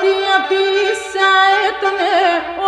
Σκότια πίσα έτονε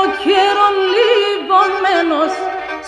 ο καιρόν λιβωμένος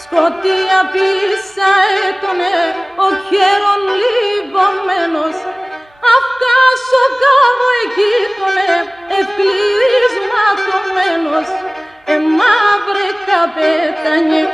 Σκότια πίσα έτονε ο καιρόν λιβωμένος Αυκάσο κάτω εκεί τονε ευκλεισματωμένος Ε μαύρε καπετάνιε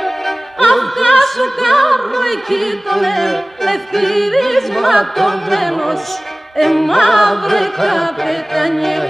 Αυκάσο κάτω εκεί τονε ευκλεισματωμένος Ε μαύρε καπετάνιε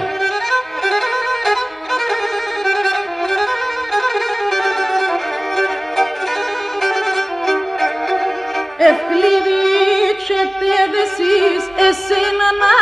Ευκλείδιξετε εσείς εσένα να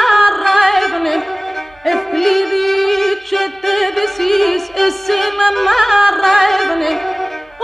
ραεύνε Ευκλείδιξετε εσείς εσένα να ραεύνε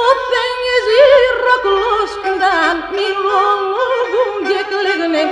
Ο θένιες ηρακλώσκονταν μιλόγουν και κλαίγνε.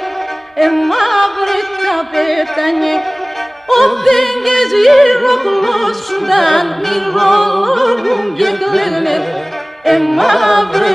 Ε μαύρε καπετάνιε Ο θένιες ηρακλώσκονταν μιλόγουν και κλαίγνε. Ε μαύρε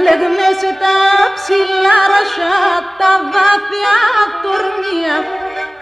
καπετάνιε Κλεγνέσαι τα ψηλά ρασιά, τα βάθια τορμία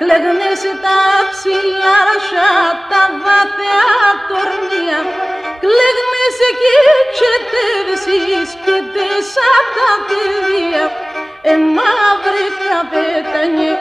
Κλεγνέσαι τα ψηλά ρασιά, τα βάθια τορμία Κλεγνέσαι και τσετεύσεις και τέσα τα παιδεία Ε μαύρε καπετάνιε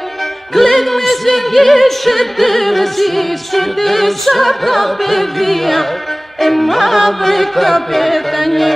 Κλεγνέσαι και τσετεύσεις και τέσα τα παιδεία Ε μαύρε καπετάνιε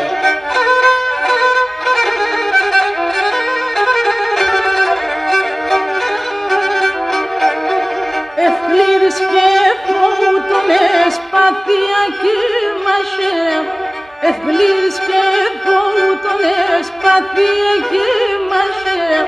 Ευκλείδης και φωτονές παθία και μαχαία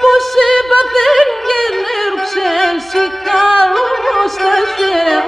Πως έπαθεν και νέρουξεν σικάλος τα χέρια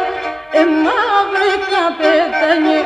Ε μαύρε καπετάνιε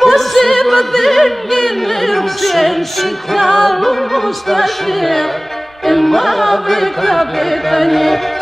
Πως έπαθεν και νέρουξεν σικάλος τα χέρια Ε μαύρε καπετάνιε